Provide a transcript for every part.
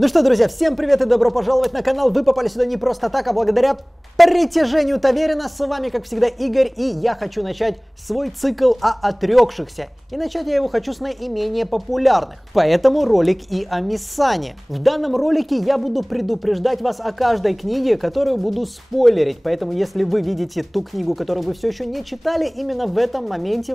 Ну что, друзья, всем привет и добро пожаловать на канал. Вы попали сюда не просто так, а благодаря притяжению Таверина. С вами, как всегда, Игорь, и я хочу начать свой цикл о отрекшихся. И начать я его хочу с наименее популярных. Поэтому ролик и о Миссане. В данном ролике я буду предупреждать вас о каждой книге, которую буду спойлерить. Поэтому, если вы видите ту книгу, которую вы все еще не читали, именно в этом моменте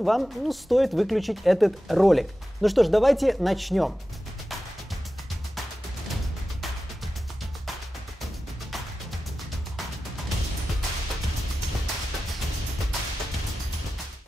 вам ну, стоит выключить этот ролик. Ну что ж, давайте начнем.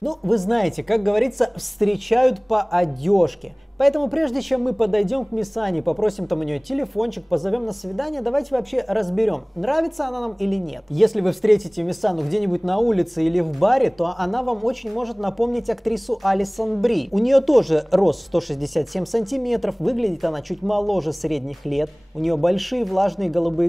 Ну, вы знаете, как говорится, встречают по одежке. Поэтому прежде чем мы подойдем к Мисане, попросим там у нее телефончик, позовем на свидание, давайте вообще разберем, нравится она нам или нет. Если вы встретите Мисану где-нибудь на улице или в баре, то она вам очень может напомнить актрису Алисон Бри. У нее тоже рост 167 сантиметров, выглядит она чуть моложе средних лет, у нее большие влажные голубые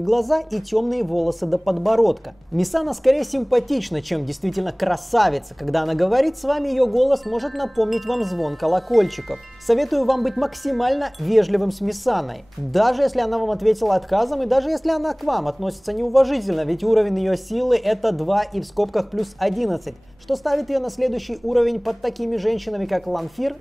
глаза и темные волосы до подбородка. Мисана скорее симпатична, чем действительно красавица. Когда она говорит с вами, ее голос может напомнить вам звон колокольчиков. Советую советую вам быть максимально вежливым с Мисаной. Даже если она вам ответила отказом и даже если она к вам относится неуважительно, ведь уровень ее силы это 2 и в скобках плюс 11 что ставит ее на следующий уровень под такими женщинами, как Ланфир,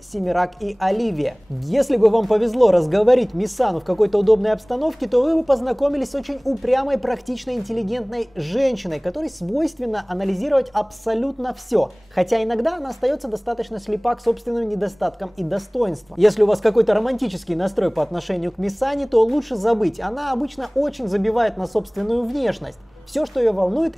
Семирак и Оливия. Если бы вам повезло разговорить Мисану в какой-то удобной обстановке, то вы бы познакомились с очень упрямой, практичной, интеллигентной женщиной, которой свойственно анализировать абсолютно все, хотя иногда она остается достаточно слепа к собственным недостаткам и достоинствам. Если у вас какой-то романтический настрой по отношению к Мисане, то лучше забыть, она обычно очень забивает на собственную внешность. Все, что ее волнует,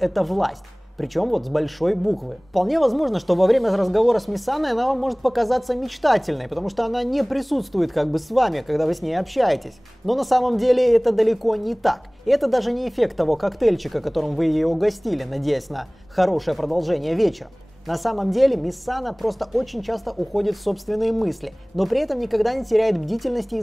это власть причем вот с большой буквы. Вполне возможно, что во время разговора с Мисаной она вам может показаться мечтательной, потому что она не присутствует как бы с вами, когда вы с ней общаетесь. Но на самом деле это далеко не так. И это даже не эффект того коктейльчика, которым вы ее угостили, надеясь на хорошее продолжение вечера. На самом деле Миссана просто очень часто уходит в собственные мысли, но при этом никогда не теряет бдительности и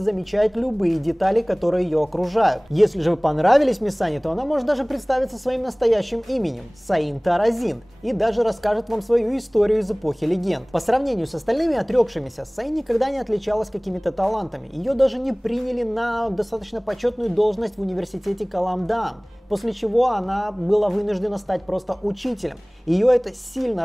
замечает любые детали, которые ее окружают. Если же вы понравились Миссане, то она может даже представиться своим настоящим именем – Саин Таразин, и даже расскажет вам свою историю из эпохи легенд. По сравнению с остальными отрекшимися, Саин никогда не отличалась какими-то талантами. Ее даже не приняли на достаточно почетную должность в университете Каламдан после чего она была вынуждена стать просто учителем. Ее это сильно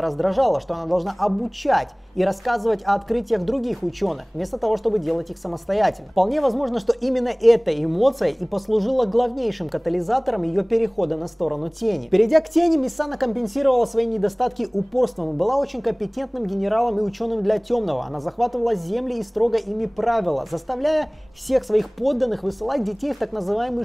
раздражало, что она должна обучать и рассказывать о открытиях других ученых, вместо того, чтобы делать их самостоятельно. Вполне возможно, что именно эта эмоция и послужила главнейшим катализатором ее перехода на сторону тени. Перейдя к тени, Мисана компенсировала свои недостатки упорством и была очень компетентным генералом и ученым для темного. Она захватывала земли и строго ими правила, заставляя всех своих подданных высылать детей в так называемые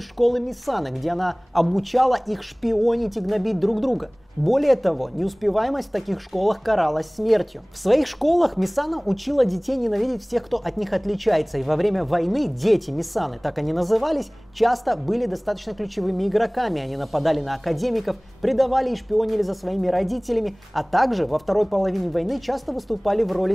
школы Мисаны, где она обучала их шпионить и гнобить друг друга. Более того, неуспеваемость в таких школах каралась смертью. В своих школах Мисана учила детей ненавидеть всех, кто от них отличается, и во время войны дети Мисаны, так они назывались, часто были достаточно ключевыми игроками. Они нападали на академиков, предавали и шпионили за своими родителями, а также во второй половине войны часто выступали в роли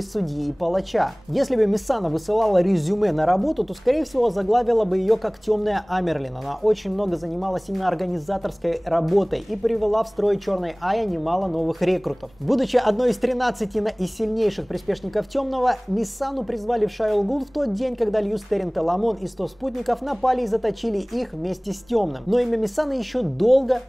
судьи и палача. Если бы Мисана высылала резюме на работу, то скорее всего заглавила бы ее как темная Амерлин. Она очень много занималась именно организаторской работой и привела в строй черной Ая немало новых рекрутов. Будучи одной из 13 и сильнейших приспешников Темного, Миссану призвали в Шайлгул в тот день, когда Льюстерин Теламон и 100 спутников напали и заточили их вместе с Темным. Но имя Миссана еще долго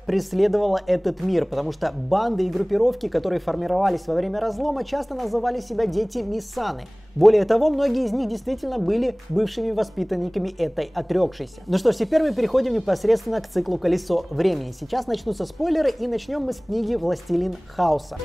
преследовало этот мир, потому что банды и группировки, которые формировались во время разлома, часто называли себя дети Миссаны. Более того, многие из них действительно были бывшими воспитанниками этой отрекшейся. Ну что ж, теперь мы переходим непосредственно к циклу «Колесо времени». Сейчас начнутся спойлеры и начнем мы с книги «Властелин хаоса».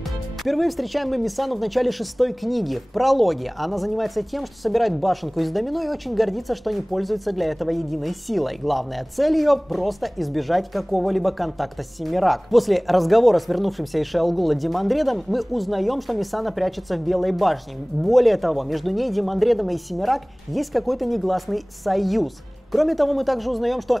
Впервые встречаем мы Мисану в начале шестой книги, в прологе. Она занимается тем, что собирает башенку из домино и очень гордится, что не пользуется для этого единой силой. Главная цель ее – просто избежать какого-либо контакта с Семирак. После разговора с вернувшимся из Шелгула Димандредом мы узнаем, что Мисана прячется в Белой башне. Более того, между ней, Димандредом и Семирак есть какой-то негласный союз. Кроме того, мы также узнаем, что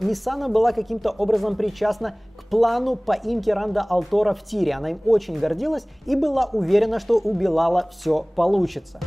Мисана была каким-то образом причастна к плану поимки Ранда Алтора в Тире. Она им очень гордилась и была уверена, что у Белала все получится.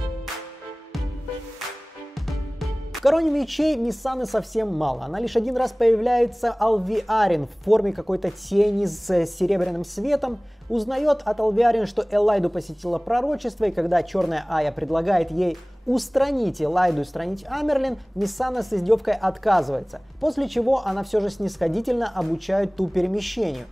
В короне мечей Мисаны совсем мало. Она лишь один раз появляется Алвиарин в форме какой-то тени с серебряным светом. Узнает от Алвиарин, что Элайду посетила пророчество, и когда черная Ая предлагает ей устранить Элайду и устранить Амерлин, Мисана с издевкой отказывается, после чего она все же снисходительно обучает ту перемещению.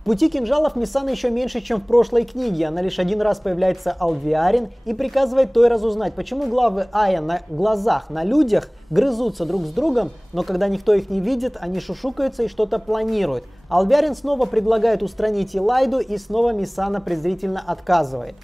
В пути кинжалов Мисана еще меньше, чем в прошлой книге. Она лишь один раз появляется Алвиарин и приказывает той разузнать, почему главы Ая на глазах, на людях грызутся друг с другом, но когда никто их не видит, они шушукаются и что-то планируют. Алвиарин снова предлагает устранить Илайду и снова Мисана презрительно отказывает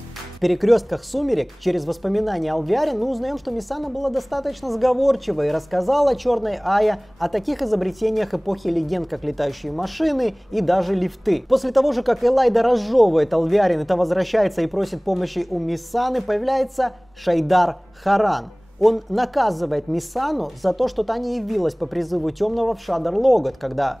перекрестках «Сумерек» через воспоминания Алвиари мы узнаем, что Мисана была достаточно сговорчива и рассказала Черной Ая о таких изобретениях эпохи легенд, как летающие машины и даже лифты. После того же, как Элайда разжевывает Алвиарин, это возвращается и просит помощи у Мисаны, появляется Шайдар Харан – он наказывает Мисану за то, что та не явилась по призыву Темного в Шадар Логот, когда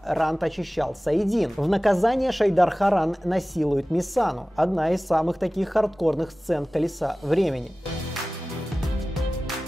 Рант очищал Саидин. В наказание Шайдар Харан насилует Мисану. Одна из самых таких хардкорных сцен Колеса Времени.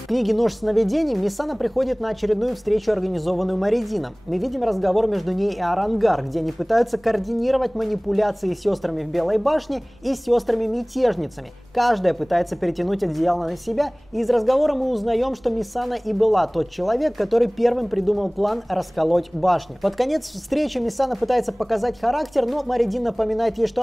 В книге «Нож сновидений» Мисана приходит на очередную встречу, организованную Маридином. Мы видим разговор между ней и Арангар, где они пытаются координировать манипуляции с сестрами в Белой башне и сестрами-мятежницами. Каждая пытается перетянуть одеяло на себя, и из разговора мы узнаем, что Мисана и была тот человек, который первым придумал план расколоть башню. Под конец встречи Мисана пытается показать характер, но Маридин напоминает ей, что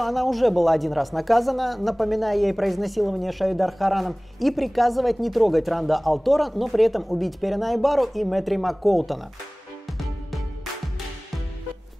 она уже была один раз наказана, напоминая ей про изнасилование Шайдар Хараном, и приказывает не трогать Ранда Алтора, но при этом убить Перена Айбару и Мэтри Маккоутона.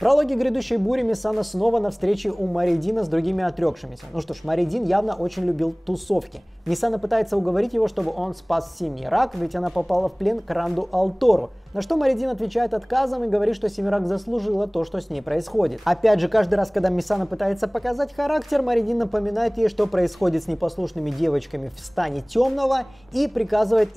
Прологе грядущей бури Мисана снова на встрече у Маридина с другими отрекшимися. Ну что ж, Маридин явно очень любил тусовки. Мисана пытается уговорить его, чтобы он спас Семирак, ведь она попала в плен к Ранду Алтору. На что Маридин отвечает отказом и говорит, что Семирак заслужила то, что с ней происходит. Опять же, каждый раз, когда Мисана пытается показать характер, Маридин напоминает ей, что происходит с непослушными девочками в стане темного и приказывает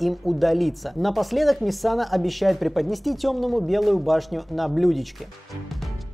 им удалиться. Напоследок Мисана обещает преподнести темному белую башню на блюдечке.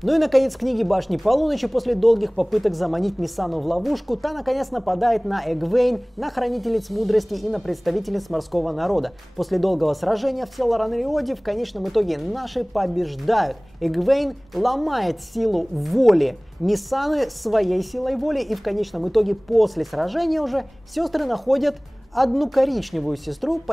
Ну и наконец книги Башни Полуночи после долгих попыток заманить Мисану в ловушку, та наконец нападает на Эгвейн, на Хранительниц Мудрости и на представительниц морского народа. После долгого сражения в Селаранриоде в конечном итоге наши побеждают. Эгвейн ломает силу воли Мисаны своей силой воли и в конечном итоге после сражения уже сестры находят одну коричневую сестру по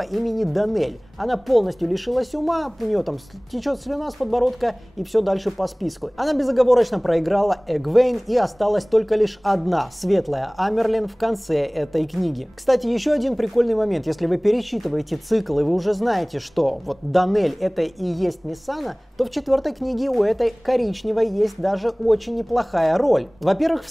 имени Данель. Она полностью лишилась ума, у нее там течет слюна с подбородка и все дальше по списку. Она безоговорочно проиграла Эгвейн и осталась только лишь одна, светлая Амерлин в конце этой книги. Кстати, еще один прикольный момент. Если вы перечитываете цикл и вы уже знаете, что вот Данель это и есть Мисана, то в четвертой книге у этой коричневой есть даже очень неплохая роль. Во-первых, в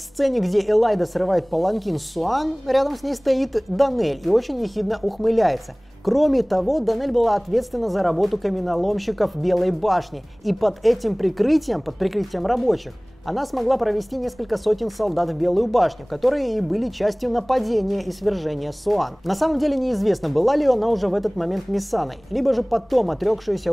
сцене, где Элайда срывает паланкин Суан, рядом с ней стоит Данель и очень ехидно ухмыляется. Кроме того, Данель была ответственна за работу каменоломщиков Белой башни, и под этим прикрытием, под прикрытием рабочих, она смогла провести несколько сотен солдат в Белую башню, которые и были частью нападения и свержения Суан. На самом деле неизвестно, была ли она уже в этот момент Мисаной, либо же потом отрекшаяся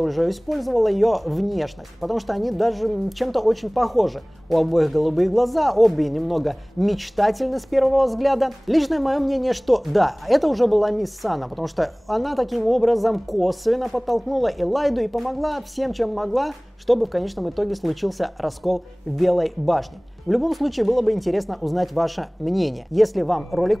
уже использовала ее внешность, потому что они даже чем-то очень похожи. У обоих голубые глаза, обе немного мечтательны с первого взгляда. Личное мое мнение, что да, это уже была Миссана, потому что она таким образом косвенно подтолкнула Элайду и помогла всем, чем могла, чтобы в конечном итоге случился раскол в Белой башне. В любом случае было бы интересно узнать ваше мнение. Если вам ролик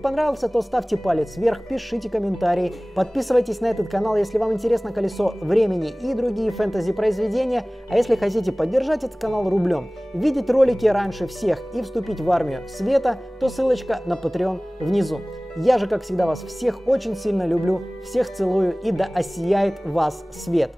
понравился, то ставьте палец вверх, пишите комментарии, подписывайтесь на этот канал, если вам интересно колесо времени и другие фэнтези произведения. А если хотите поддержать этот канал рублем, видеть ролики раньше всех и вступить в армию света, то ссылочка на Patreon внизу. Я же, как всегда, вас всех очень сильно люблю, всех целую и да осияет вас свет.